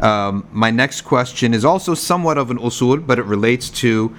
Um, my next question is also somewhat of an usul, but it relates to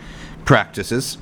practices.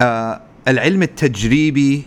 Uh, al-ilm al-tajribi,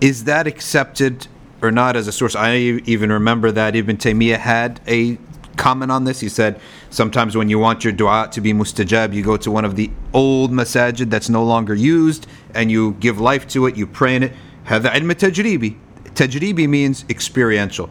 is that accepted or not as a source? I even remember that Ibn Taymiyyah had a comment on this. He said sometimes when you want your dua to be mustajab, you go to one of the old masajid that's no longer used and you give life to it, you pray in it. هذا علم تجريبي. Tajribi means experiential.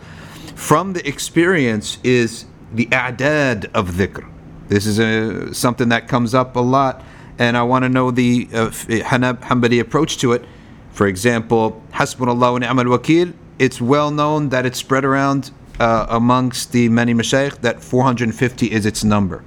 From the experience is the a'dad of dhikr. This is a, something that comes up a lot, and I want to know the uh, Hanbali approach to it. For example, Hasbunallah wa ni'mal wakil, it's well known that it's spread around uh, amongst the many mashayikh that 450 is its number.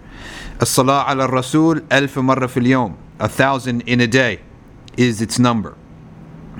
As-salah ala rasul alf marra fil a thousand in a day is its number.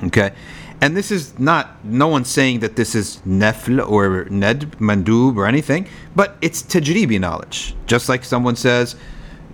Okay, and this is not, no one's saying that this is nefl or ned, mandub or anything, but it's tajribi knowledge. Just like someone says,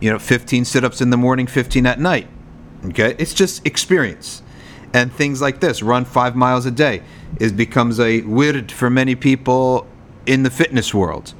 you know, 15 sit ups in the morning, 15 at night. Okay? It's just experience. And things like this, run five miles a day, is becomes a wird for many people in the fitness world.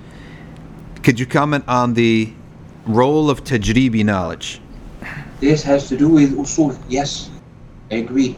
Could you comment on the role of tajribi knowledge? This has to do with usul. Yes, I agree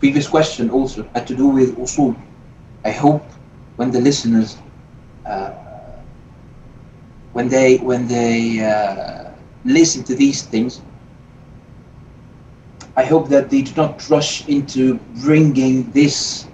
previous question also had to do with usul. I hope when the listeners, uh, when they when they uh, listen to these things, I hope that they do not rush into bringing this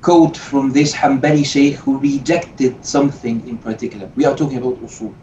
quote from this Hanbali Sheikh who rejected something in particular. We are talking about usul,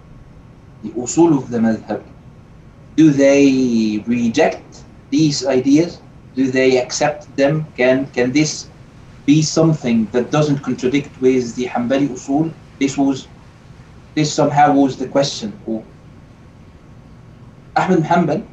the usul of the madhab. Do they reject these ideas? Do they accept them? Can can this be something that doesn't contradict with the Hanbali usul? This was this somehow was the question. Or Ahmed Hanbal,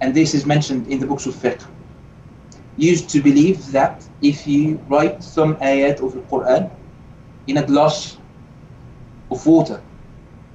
and this is mentioned in the books of fiqh, used to believe that if you write some ayat of the Quran in a glass of water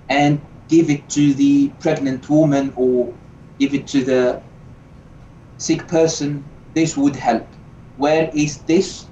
and give it to the pregnant woman or give it to the sick person this would help. Where is this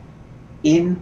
in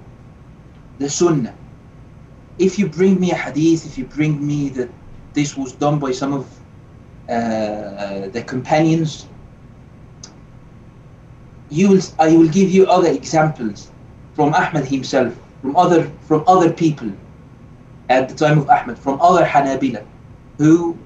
the Sunnah? If you bring me a hadith, if you bring me that this was done by some of uh, the companions, you will, I will give you other examples from Ahmad himself, from other from other people at the time of Ahmad, from other Hanabila, who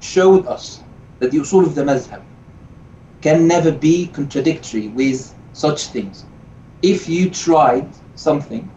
showed us that the usul of the madhab can never be contradictory with such things. If you tried something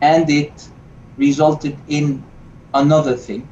and it resulted in another thing,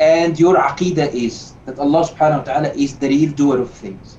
and your aqidah is that Allah subhanahu wa ta'ala is the real doer of things.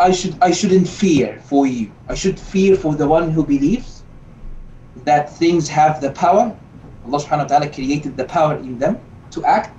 I should I shouldn't fear for you. I should fear for the one who believes that things have the power. Allah subhanahu wa ta'ala created the power in them to act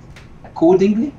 accordingly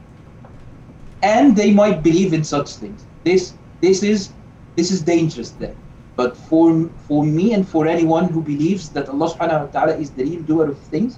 and they might believe in such things. This this is this is dangerous then. But for for me and for anyone who believes that Allah subhanahu wa ta'ala is the real doer of things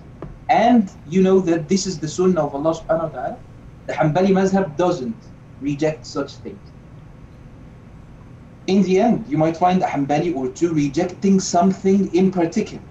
and you know that this is the sunnah of Allah subhanahu wa ta'ala the Hanbali mazhab doesn't reject such things. In the end you might find a Hanbali or two rejecting something in particular.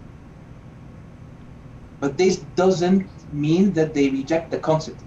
But this doesn't mean that they reject the concept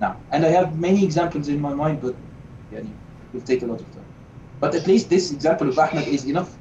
now. And I have many examples in my mind, but yeah, it will take a lot of time. But at least this example of Ahmed is enough.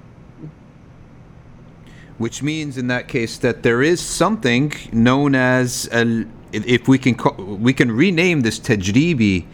Which means, in that case, that there is something known as a, if we can call, we can rename this tajribi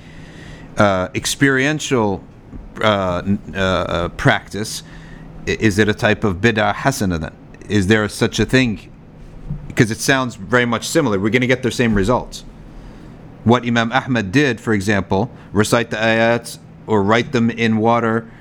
uh, experiential uh, uh, practice. Is it a type of bid'ah hasana then? Is there such a thing because it sounds very much similar. We're going to get the same results. What Imam Ahmad did, for example, recite the ayats or write them in water,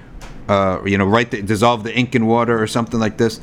uh, you know, write the, dissolve the ink in water or something like this.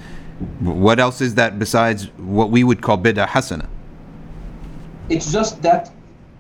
What else is that besides what we would call bid'ah hasana? It's just that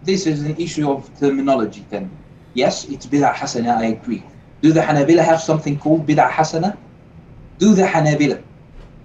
this is an issue of terminology then. Yes, it's bid'ah hasana, I agree. Do the Hanabila have something called bid'ah hasana? Do the Hanabila,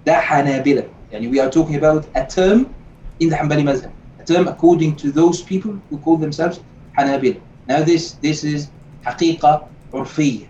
the Hanabila, Yani we are talking about a term in the Hanbali Mazhab, a term according to those people who call themselves Hanabil. Now this this is haqiqa urfiyya,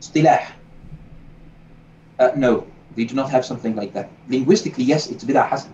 istilah. Uh, no, they do not have something like that. Linguistically, yes, it's bid'ah hasan.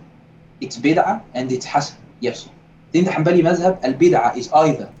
It's bid'ah and it's hasan, yes. In the Hanbali Mazhab, al-bid'ah is either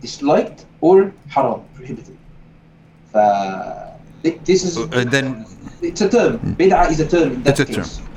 disliked or haram, prohibited. Uh, this is... Uh, then... It's a term. Bid'ah is a term in that it's a case. Term.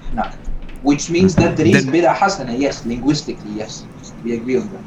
Which means that there is bid'ah hasana, yes, linguistically, yes. We agree on that.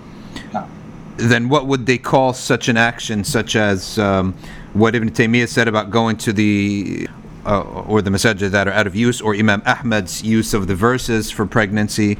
No. then what would they call such an action, such as um, what Ibn Taymiyyah said about going to the uh, or the masajid that are out of use, or Imam Ahmad's use of the verses for pregnancy?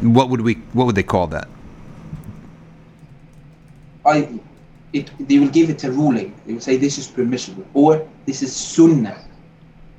What would we? What would they call that? I, it, they will give it a ruling. They will say this is permissible or this is sunnah.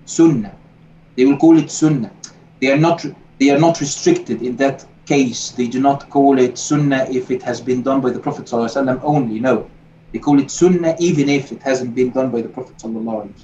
Sunnah. They will call it sunnah. They are not. They are not restricted in that case. They do not call it sunnah if it has been done by the Prophet ﷺ only. No, they call it sunnah even if it hasn't been done by the Prophet ﷺ.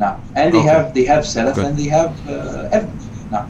Now, and they Okay. have they have salaf Good. and they have uh, evidence. Now,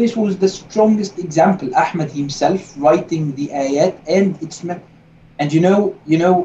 this was the strongest example. Ahmad himself writing the ayat and it's me- and you know you know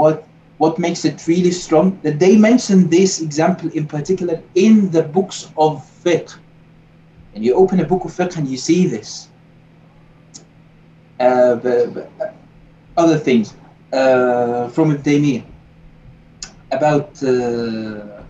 what what makes it really strong that they mention this example in particular in the books of fiqh and you open a book of fiqh and you see this uh, but, but, uh, other things uh, from Ibn Taymiyyah about uh,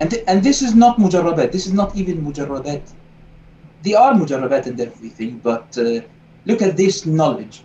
and th- and this is not mujarrabat this is not even mujarrabat they are mujarrabat and everything but uh, look at this knowledge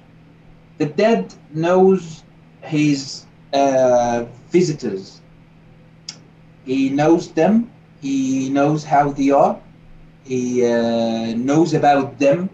the dead knows his uh, visitors. He knows them. He knows how they are. He uh, knows about them.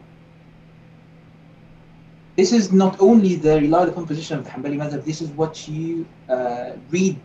This is not only the relied upon position of the Hanbali madhab, this is what you uh, read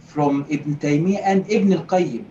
from Ibn Taymiyyah and Ibn al-Qayyim,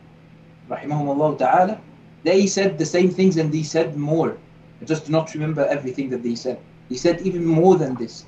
rahimahumullah ta'ala. They said the same things and they said more. I just do not remember everything that they said. He said even more than this.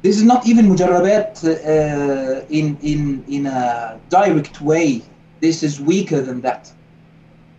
This is not even mujarrabat uh, in, in, in a direct way. This is weaker than that.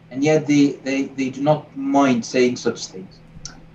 And yet they, they, they do not mind saying such things.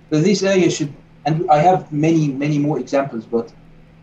So this area should, and I have many, many more examples, but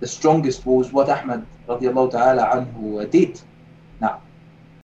the strongest was what Ahmad radiallahu did.